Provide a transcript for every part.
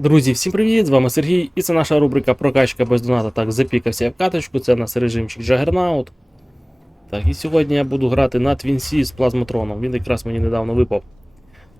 Друзі, всім привіт! З вами Сергій, і це наша рубрика Прокачка без доната. Так, запікався я в каточку, це у нас режимчик Juggernaut. Так, і сьогодні я буду грати на Твінсі з плазмотроном. Він якраз мені недавно випав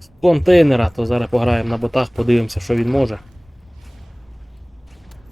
з контейнера, то зараз пограємо на ботах, подивимося, що він може.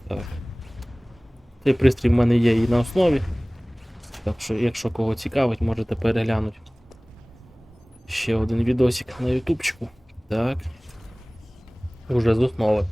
Так. Цей пристрій в мене є і на основі. Так що, якщо кого цікавить, можете переглянути. Ще один відосик на ютубчику. Так. Уже з основи.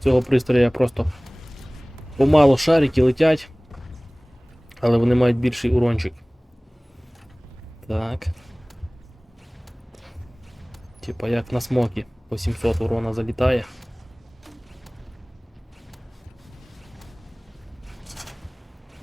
Цього пристрою просто помало шарики летять, але вони мають більший урончик. Так. Типа як на смокі по 700 урона залітає.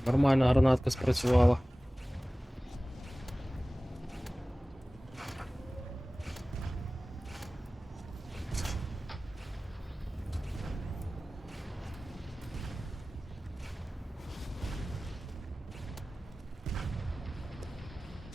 Нормально гранатка спрацювала.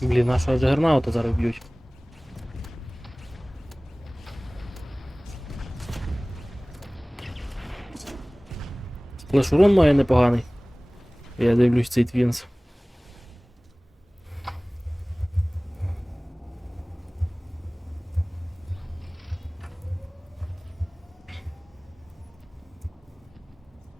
Блін, нашого джагернаута зараз б'ють. Сплеш урон має непоганий. Я дивлюсь цей твінс.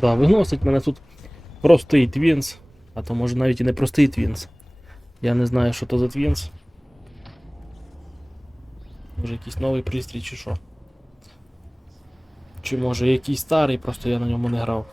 Да, виносить мене тут простий твінс. А то може навіть і не простий твінс. Я не знаю, що то за твінс. Може якийсь новий пристрій чи що. Чи може якийсь старий, просто я на ньому не грав.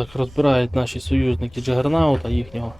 Так, розбирають наші союзники Джагернаута їхнього.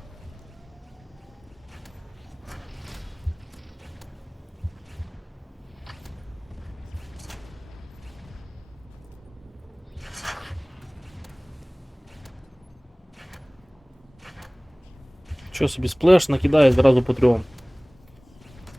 Що собі сплеш накидає зразу по трьом.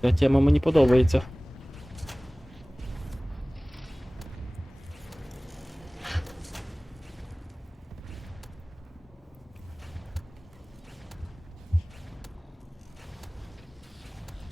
Ця тема мені подобається.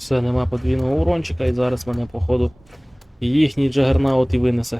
Все, нема подвійного урончика і зараз мене, походу, їхній джагернаут і винесе.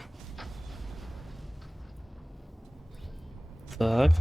Так.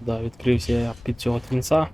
Да, відкрився я під цього твінца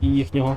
і їхнього.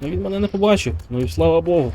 Ну він мене не побачив, ну і слава Богу.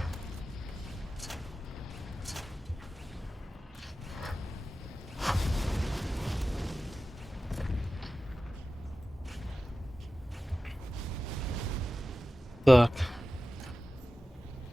Так.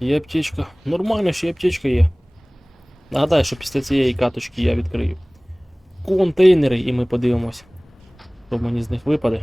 Є аптечка. Нормально, ще аптечка є. Нагадаю, що після цієї каточки я відкрию контейнери і ми подивимось, що мені з них випаде.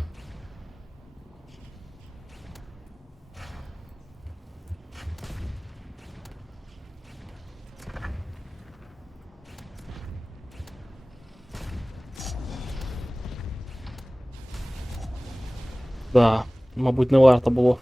Да, мабуть, не варто було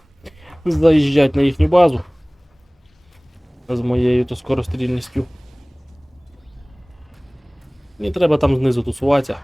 заїжджати на їхню базу з моєю то скорострільністю. Мені треба там знизу тусуватися.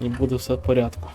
І буде все в порядку.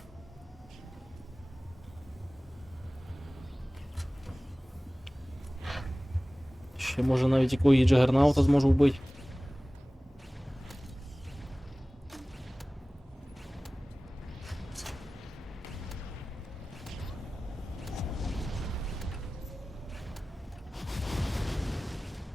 Ще може навіть якої джагернаута зможу вбити.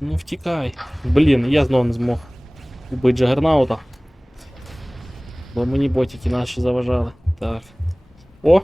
Ну втікай. Блін, я знову не змог убити Джагернаута. Бо мені ботики наші заважали. Так. О!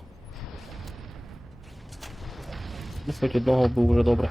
Ну, хоч одного був вже добре.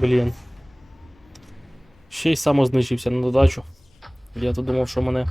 Блін. Ще й самознищився на додачу. Я то думав, що мене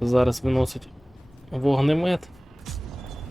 зараз виносить вогнемет.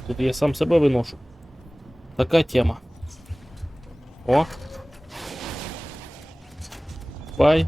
Тут я сам себе виношу. Така тема. О. Бай.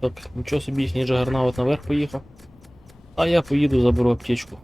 Так, нічого собі їхній джагернаут наверх поїхав. А я поїду, заберу аптечку.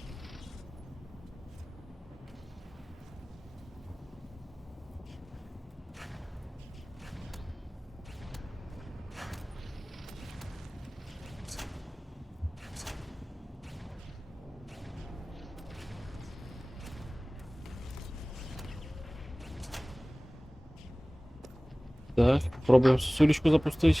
Так, пробуємо сосулечку запустити.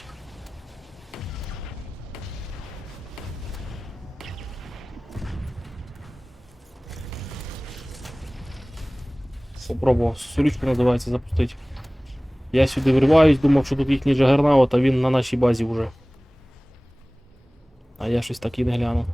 Попробував сосулечку називається запустити. Я сюди вриваюсь, думав, що тут їхній джагернаут, а він на нашій базі вже. А я щось так і не глянув.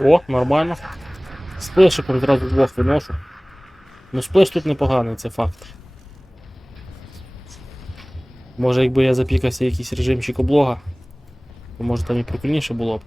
О, нормально. Сплешиком зразу двох виношу. Ну, сплеш тут непоганий, це факт. Може, якби я запікався якийсь режимчик облога, то може там і прикольніше було б.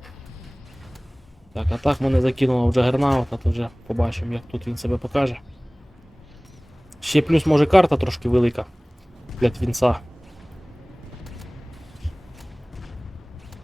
Так, а так мене закинуло в Джагернаут, а то вже побачимо, як тут він себе покаже. Ще плюс може карта трошки велика для твінца.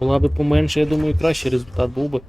Була би поменше, я думаю, кращий результат був би.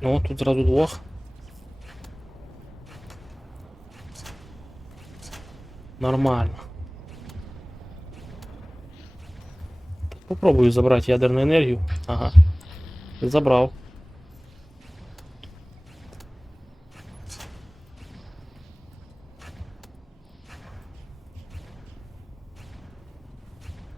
Ну, тут зразу двох. Нормально. Попробую забрати ядерну енергію. Ага. Забрав.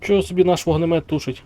Чого собі наш вогнемет тушить?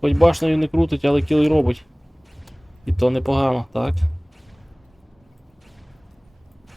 Хоч башнею не крутить, але кіл робить. І то непогано, так?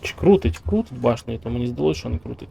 Чи крутить? Крутить башнею, то мені здалося, що не крутить.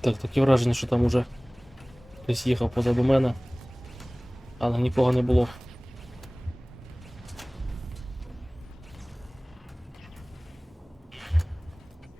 Так, таке враження, що там уже хтось їхав позаду мене, але нікого не було.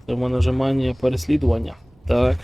Це в мене вже манія переслідування. Так.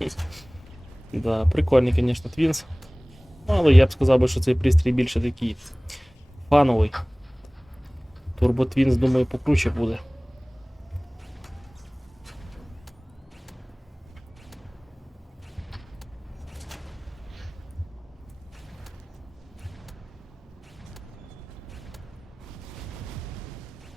Да, прикольний, звісно, твінс. Але я б сказав би, що цей пристрій більше такий фановий. Турбо Твінс, думаю, покруче буде.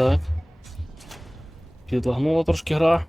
Так. Підлагнула трошки гра.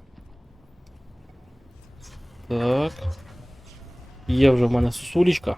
Так. Є вже в мене сосулечка.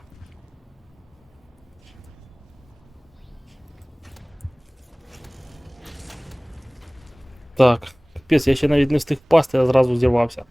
Так, капець, я ще навіть не встиг впасти, я зразу зірвався.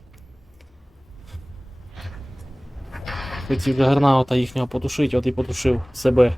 Хотів Джагернаута їхнього потушити, от і потушив себе.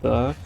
Так.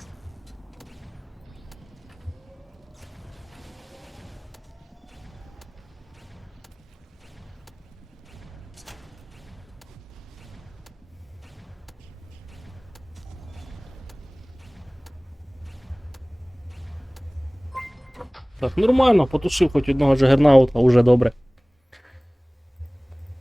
Так, нормально, потушив хоч одного джагернаута, уже добре.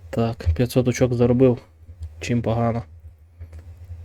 Так, 500 очок заробив. Чим погано.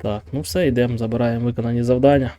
Так, ну все, йдемо, забираємо виконані завдання.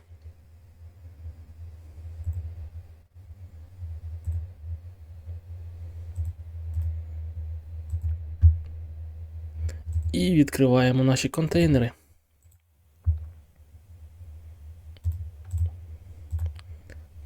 І відкриваємо наші контейнери.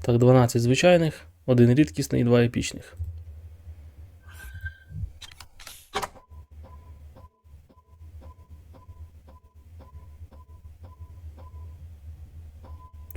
Так, 12 звичайних, один рідкісний і два епічних.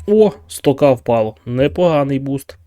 О, 100к впало. Непоганий буст.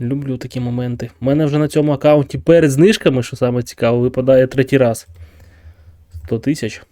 Люблю такі моменти. У мене вже на цьому аккаунті перед знижками, що саме цікаво, випадає третій раз. 100 тисяч.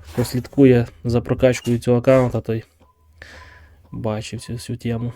Хто слідкує за прокачкою цього аккаунта, той бачив цю всю тему.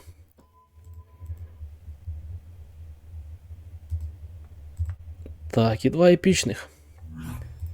Так, і два епічних.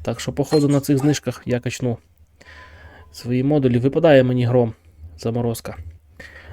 Так що, походу, на цих знижках я качну свої модулі. Випадає мені гром заморозка.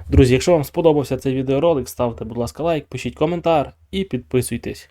Друзі, якщо вам сподобався цей відеоролик, ставте, будь ласка, лайк, пишіть коментар і підписуйтесь.